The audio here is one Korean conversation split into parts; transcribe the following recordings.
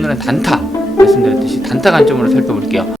오늘은 단타 말씀드렸듯이 단타 관점으로 살펴볼게요.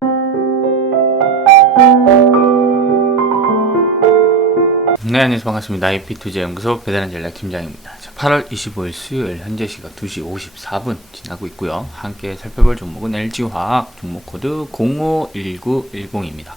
네, 안녕하세요. 반갑습니다. IP투자 연구소 배달한 전략 팀장입니다. 자, 8월 25일 수요일 현재 시각 2시 54분 지나고 있고요. 함께 살펴볼 종목은 LG화학 종목 코드 051910입니다.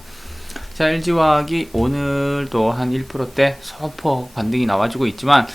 자, LG화학이 오늘도 한 1%대 소폭 반등이 나와주고 있지만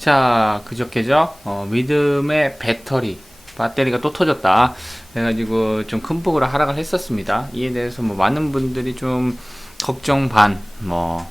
자, 그저께죠. 어, 믿음의 배터리 배터리가 또 터졌다. 그래가지고 좀 큰 폭으로 하락을 했었습니다. 이에 대해서 뭐 많은 분들이 좀 걱정 반, 뭐,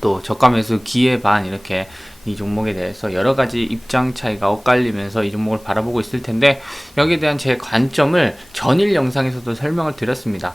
또 저가 매수 기회 반 이렇게 이 종목에 대해서 여러 가지 입장 차이가 엇갈리면서 이 종목을 바라보고 있을 텐데 여기에 대한 제 관점을 전일 영상에서도 설명을 드렸습니다.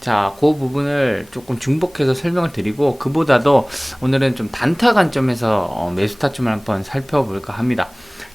자, 그 부분을 조금 중복해서 설명을 드리고 그보다도 오늘은 좀 단타 관점에서 어, 매수 타점을 한번 살펴볼까 합니다.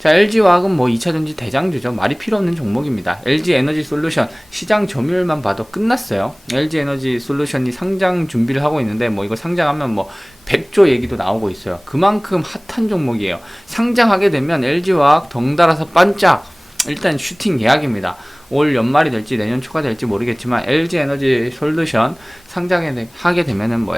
자, LG화학은 뭐 2차전지 대장주죠. 말이 필요 없는 종목입니다. LG 에너지 솔루션 시장 점유율만 봐도 끝났어요. LG 에너지 솔루션이 상장 준비를 하고 있는데 뭐 이거 상장하면 뭐 100조 얘기도 나오고 있어요. 그만큼 핫한 종목이에요. 상장하게 되면 LG화학 덩달아서 반짝 일단 슈팅 예약입니다. 올 연말이 될지 내년 초가 될지 모르겠지만 LG 에너지 솔루션 상장에 하게 되면은 뭐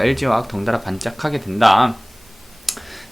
LG화학 덩달아 반짝하게 된다.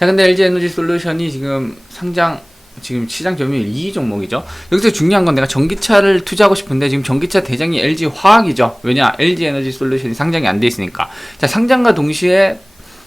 자, 근데 LG 에너지 솔루션이 지금 상장 지금 시장 점유율 2위 종목이죠. 여기서 중요한 건 내가 전기차를 투자하고 싶은데 지금 전기차 대장이 LG 화학이죠. 왜냐? LG 에너지 솔루션이 상장이 안 돼 있으니까. 자, 상장과 동시에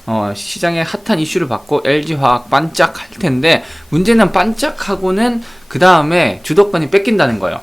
어, 시장의 핫한 이슈를 받고 LG 화학 반짝 할 텐데 문제는 반짝하고는 그 다음에 주도권이 뺏긴다는 거예요.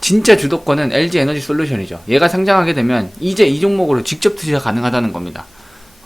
진짜 주도권은 LG 에너지 솔루션이죠. 얘가 상장하게 되면 이제 이 종목으로 직접 투자 가능하다는 겁니다.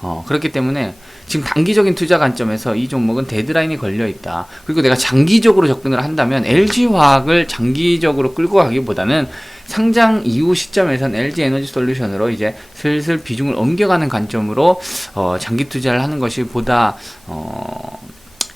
어, 그렇기 때문에 지금 단기적인 투자 관점에서 이 종목은 데드라인이 걸려 있다. 그리고 내가 장기적으로 접근을 한다면 LG 화학을 장기적으로 끌고 가기보다는 상장 이후 시점에선 LG 에너지 솔루션으로 이제 슬슬 비중을 옮겨가는 관점으로 어, 장기 투자를 하는 것이 보다 어,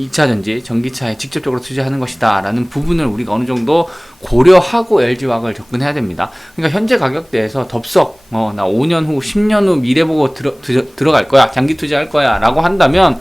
2차 전지, 전기차에 직접적으로 투자하는 것이다. 라는 부분을 우리가 어느 정도 고려하고 LG화학을 접근해야 됩니다. 그러니까 현재 가격대에서 덥석, 어, 나 5년 후, 10년 후 미래 보고 들어, 들어, 들어 갈 거야. 장기 투자할 거야. 라고 한다면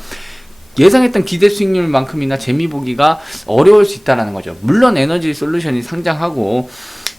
예상했던 기대 수익률만큼이나 재미 보기가 어려울 수 있다라는 거죠. 물론 에너지 솔루션이 상장하고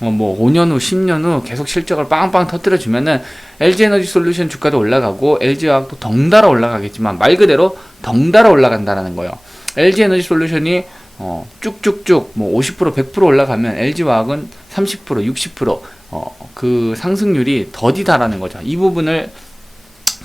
어, 뭐 5년 후, 10년 후 계속 실적을 빵빵 터뜨려 주면은 LG 에너지 솔루션 주가도 올라가고 LG 화학도 덩달아 올라가겠지만 말 그대로 덩달아 올라간다라는 거예요. LG 에너지 솔루션이 어, 쭉쭉쭉 뭐 50% 100% 올라가면 LG 화학은 30% 60% 어, 그 상승률이 더디다라는 거죠. 이 부분을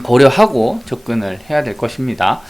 고려하고 접근을 해야 될 것입니다.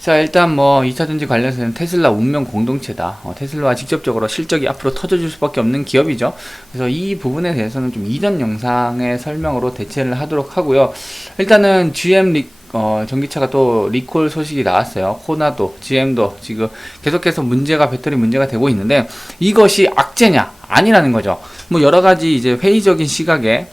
자, 일단 뭐 2차전지 관련해서는 테슬라 운명 공동체다. 어, 테슬라와 직접적으로 실적이 앞으로 터져줄 수밖에 없는 기업이죠. 그래서 이 부분에 대해서는 좀 이전 영상의 설명으로 대체를 하도록 하고요. 일단은 GM 리, 어, 전기차가 또 리콜 소식이 나왔어요. 코나도, GM도 지금 계속해서 문제가, 배터리 문제가 되고 있는데 이것이 악재냐? 아니라는 거죠. 뭐 여러 가지 이제 회의적인 시각에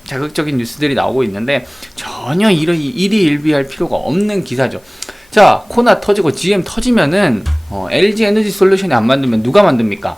자극적인 뉴스들이 나오고 있는데 전혀 일이, 일이 일비할 필요가 없는 기사죠. 자, 코나 터지고 GM 터지면은 어, LG 에너지 솔루션이 안 만들면 누가 만듭니까?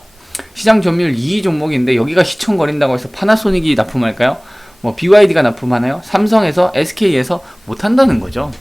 시장 점유율 2위 종목인데 여기가 시청거린다고 해서 파나소닉이 납품할까요? 뭐 BYD가 납품하나요? 삼성에서 SK에서 못 한다는 거죠.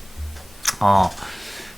어.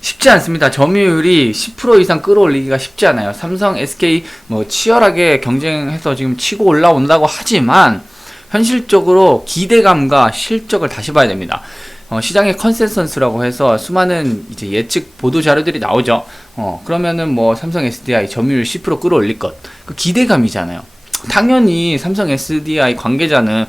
쉽지 않습니다. 점유율이 10% 이상 끌어올리기가 쉽지 않아요. 삼성, SK 뭐 치열하게 경쟁해서 지금 치고 올라온다고 하지만 현실적으로 기대감과 실적을 다시 봐야 됩니다. 어, 시장의 컨센서스라고 해서 수많은 이제 예측 보도 자료들이 나오죠. 어, 그러면은 뭐 삼성 SDI 점유율 10% 끌어올릴 것. 그 기대감이잖아요. 당연히 삼성 SDI 관계자는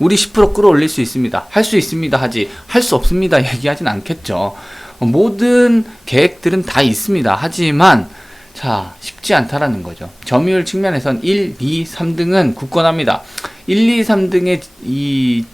우리 10% 끌어올릴 수 있습니다. 할 수 있습니다 하지 할 수 없습니다 얘기하진 않겠죠. 어, 모든 계획들은 다 있습니다. 하지만 자 쉽지 않다라는 거죠. 점유율 측면에선 1, 2, 3등은 굳건합니다. 1, 2, 3등의 이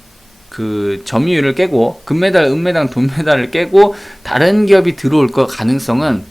그 점유율을 깨고 금메달, 은메달, 돈메달을 깨고 다른 기업이 들어올 거 가능성은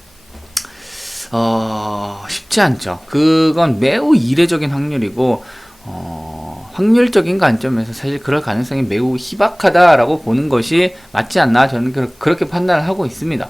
어, 쉽지 않죠. 그건 매우 이례적인 확률이고 어, 확률적인 관점에서 사실 그럴 가능성이 매우 희박하다라고 보는 것이 맞지 않나 저는 그, 그렇게 판단을 하고 있습니다.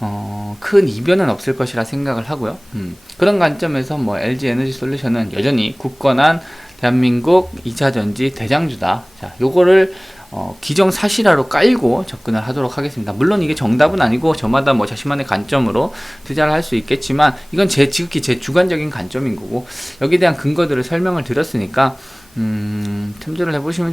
어, 큰 이변은 없을 것이라 생각을 하고요. 음, 그런 관점에서 뭐 LG 에너지 솔루션은 여전히 굳건한 대한민국 2차 전지 대장주다. 자, 요거를 어, 기정사실화로 깔고 접근을 하도록 하겠습니다. 물론 이게 정답은 아니고 저마다 뭐 자신만의 관점으로 투자를 할 수 있겠지만 이건 제 지극히 제 주관적인 관점인 거고 여기에 대한 근거들을 설명을 드렸으니까 음, 참조를 해보시면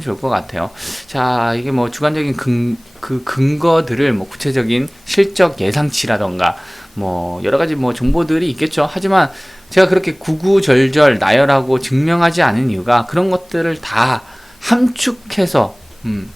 좋을 것 같아요. 자, 이게 뭐 주관적인 근, 그 근거들을 뭐 구체적인 실적 예상치라던가 뭐 여러 가지 뭐 정보들이 있겠죠. 하지만 제가 그렇게 구구절절 나열하고 증명하지 않은 이유가 그런 것들을 다 함축해서 음,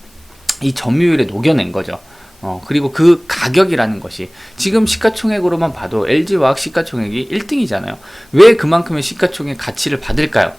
이 점유율에 녹여낸 거죠. 어, 그리고 그 가격이라는 것이 지금 시가총액으로만 봐도 LG화학 시가총액이 1등이잖아요. 왜 그만큼의 시가총액 가치를 받을까요?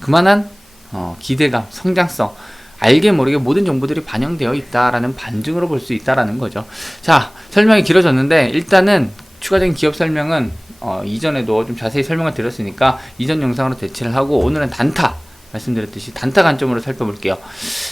그만한 어, 기대감, 성장성, 알게 모르게 모든 정보들이 반영되어 있다라는 반증으로 볼 수 있다라는 거죠. 자, 설명이 길어졌는데 일단은 추가적인 기업 설명은 어, 이전에도 좀 자세히 설명을 드렸으니까 이전 영상으로 대체를 하고 오늘은 단타 말씀드렸듯이 단타 관점으로 살펴볼게요.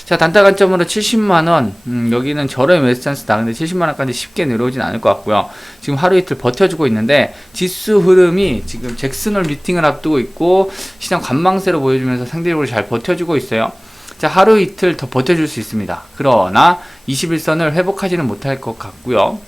자, 단타 관점으로 70만원, 음, 여기는 저렴 웨스찬스 나는데 70만원까지 쉽게 내려오진 않을 것 같고요. 지금 하루 이틀 버텨주고 있는데, 지수 흐름이 지금 잭슨홀 미팅을 앞두고 있고, 시장 관망세로 보여주면서 상대적으로 잘 버텨주고 있어요. 자, 하루 이틀 더 버텨줄 수 있습니다. 그러나, 21선을 회복하지는 못할 것 같고요.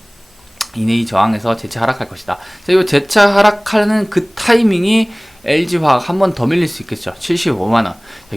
이내의 저항에서 재차 하락할 것이다. 자, 이 재차 하락하는 그 타이밍이 LG화학 한 번 더 밀릴 수 있겠죠. 75만원.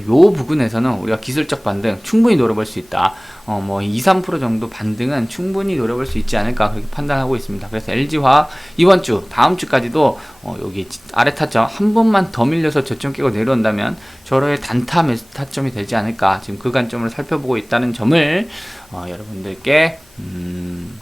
요 부분에서는 우리가 기술적 반등 충분히 노려볼 수 있다. 어, 뭐, 2, 3% 정도 반등은 충분히 노려볼 수 있지 않을까 그렇게 판단하고 있습니다. 그래서 LG화학 이번 주, 다음 주까지도 어, 여기 아래 타점 한 번만 더 밀려서 저점 깨고 내려온다면 저로의 단타 매수 타점이 되지 않을까 지금 그 관점을 살펴보고 있다는 점을 어, 여러분들께 음,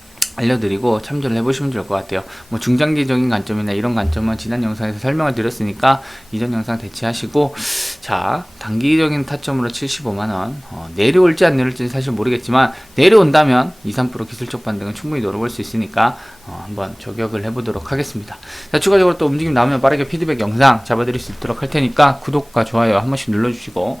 알려드리고 참조를 해보시면 좋을 것 같아요. 뭐 중장기적인 관점이나 이런 관점은 지난 영상에서 설명을 드렸으니까 이전 영상 대체하시고 자 단기적인 타점으로 75만원 어, 내려올지 안 내려올지는 사실 모르겠지만 내려온다면 2, 3% 기술적 반등은 충분히 노려볼 수 있으니까 어, 한번 저격을 해보도록 하겠습니다. 자 추가적으로 또 움직임 나오면 빠르게 피드백 영상 잡아드릴 수 있도록 할 테니까 구독과 좋아요 한 번씩 눌러주시고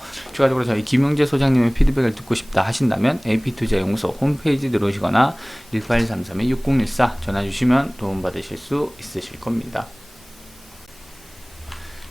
추가적으로 저희 김용재 소장님의 피드백을 듣고 싶다 하신다면 AP투자연구소 홈페이지 들어오시거나 1833 6014 전화 주시면 도움받으실 수 있으실 겁니다.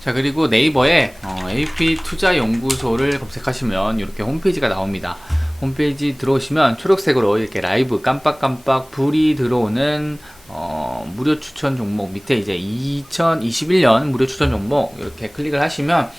자 그리고 네이버에 어, AP 투자연구소를 검색하시면 이렇게 홈페이지가 나옵니다. 홈페이지 들어오시면 초록색으로 이렇게 라이브 깜빡깜빡 불이 들어오는 어, 무료 추천 종목 밑에 이제 2021년 무료 추천 종목 이렇게 클릭을 하시면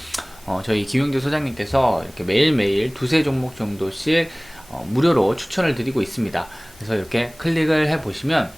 어, 저희 김용재 소장님께서 이렇게 매일매일 두세 종목 정도씩 어, 무료로 추천을 드리고 있습니다. 그래서 이렇게 클릭을 해 보시면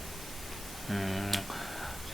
음,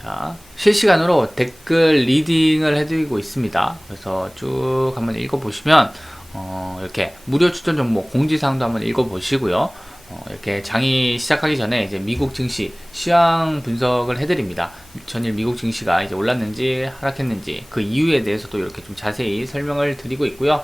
자, 실시간으로 댓글 리딩을 해드리고 있습니다. 그래서 쭉 한번 읽어보시면, 어, 이렇게 무료 추천 종목 공지사항도 한번 읽어보시고요. 어, 이렇게 장이 시작하기 전에 이제 미국 증시 시황 분석을 해드립니다. 전일 미국 증시가 이제 올랐는지 하락했는지 그 이유에 대해서도 이렇게 좀 자세히 설명을 드리고 있고요.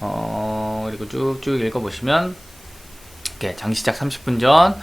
어, 그리고 쭉쭉 읽어보시면, 이렇게 장 시작 30분 전,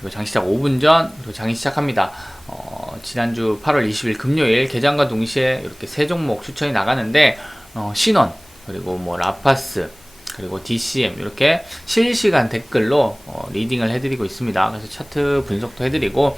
그리고 장 시작 5분 전, 그리고 장이 시작합니다. 어, 지난주 8월 20일 금요일 개장과 동시에 이렇게 세 종목 추천이 나가는데 어, 신원 그리고 뭐 라파스 그리고 DCM 이렇게 실시간 댓글로 어, 리딩을 해드리고 있습니다. 그래서 차트 분석도 해드리고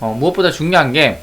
어, 무엇보다 중요한 게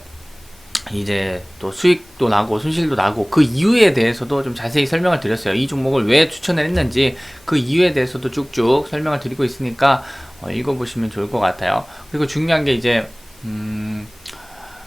이제 또 수익도 나고 손실도 나고 그 이유에 대해서도 좀 자세히 설명을 드렸어요. 이 종목을 왜 추천을 했는지 그 이유에 대해서도 쭉쭉 설명을 드리고 있으니까 어, 읽어보시면 좋을 것 같아요. 그리고 중요한 게 이제 음,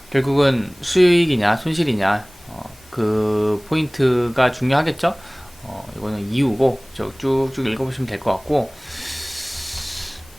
결국은 수익이냐 손실이냐 어, 그 포인트가 중요하겠죠. 어, 이거는 이유고 쭉쭉 읽어보시면 될 것 같고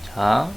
자.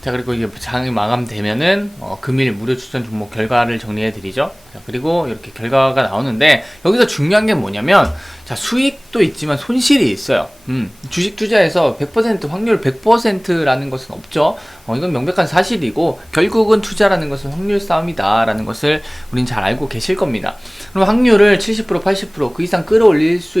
자 그리고 이게 장이 마감되면은 어, 금일 무료 추천 종목 결과를 정리해 드리죠. 자, 그리고 이렇게 결과가 나오는데 여기서 중요한 게 뭐냐면 자 수익도 있지만 손실이 있어요. 음, 주식 투자에서 100% 확률 100%라는 것은 없죠. 어, 이건 명백한 사실이고 결국은 투자라는 것은 확률 싸움이다 라는 것을 우린 잘 알고 계실 겁니다. 그럼 확률을 70% 80%그 이상 끌어올릴 수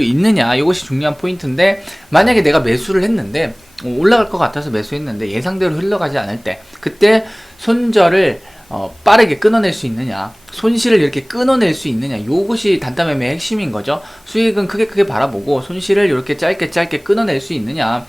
있느냐? 이것이 중요한 포인트인데 만약에 내가 매수를 했는데 어, 올라갈 것 같아서 매수했는데 예상대로 흘러가지 않을 때 그때 손절을 어, 빠르게 끊어낼 수 있느냐 손실을 이렇게 끊어낼 수 있느냐 요것이 단타매매의 핵심인 거죠. 수익은 크게 크게 바라보고 손실을 이렇게 짧게 짧게 끊어낼 수 있느냐.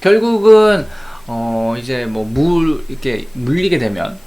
결국은 어 이제 뭐 물 이렇게 물리게 되면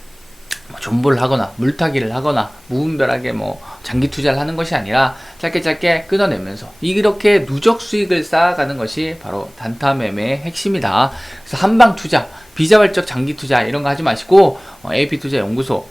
뭐 존버를 하거나 물타기를 하거나 무분별하게 뭐 장기 투자를 하는 것이 아니라 짧게 짧게 끊어내면서 이렇게 누적 수익을 쌓아가는 것이 바로 단타 매매의 핵심이다. 그래서 한방 투자, 비자발적 장기 투자 이런 거 하지 마시고 어, AP 투자 연구소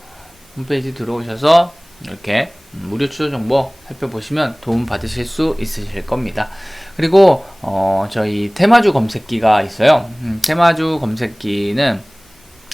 홈페이지 들어오셔서 이렇게 음, 무료 추천 정보 살펴보시면 도움 받으실 수 있으실 겁니다. 그리고 어, 저희 테마주 검색기가 있어요. 음, 테마주 검색기는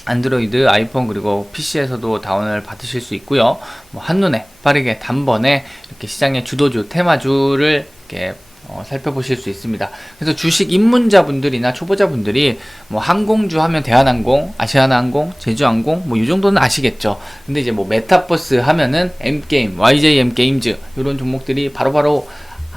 안드로이드, 아이폰 그리고 PC에서도 다운을 받으실 수 있고요. 뭐 한눈에 빠르게 단번에 이렇게 시장의 주도주, 테마주를 이렇게 어, 살펴보실 수 있습니다. 그래서 주식 입문자분들이나 초보자분들이 뭐 항공주 하면 대한항공, 아시아나항공, 제주항공 뭐 이 정도는 아시겠죠. 근데 이제 뭐 메타버스 하면은 M게임, YJM 게임즈 이런 종목들이 바로바로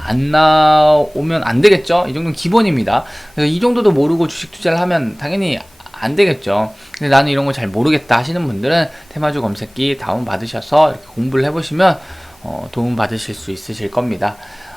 안 나오면 안 되겠죠. 이 정도는 기본입니다. 그래서 이 정도도 모르고 주식 투자를 하면 당연히 안 되겠죠. 근데 나는 이런 거 잘 모르겠다 하시는 분들은 테마주 검색기 다운 받으셔서 이렇게 공부를 해보시면 어, 도움 받으실 수 있으실 겁니다.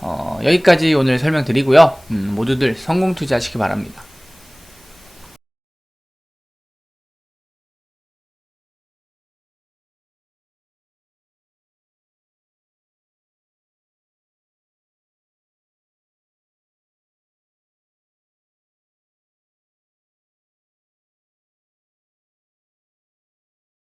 어, 여기까지 오늘 설명드리고요. 음, 모두들 성공 투자하시기 바랍니다.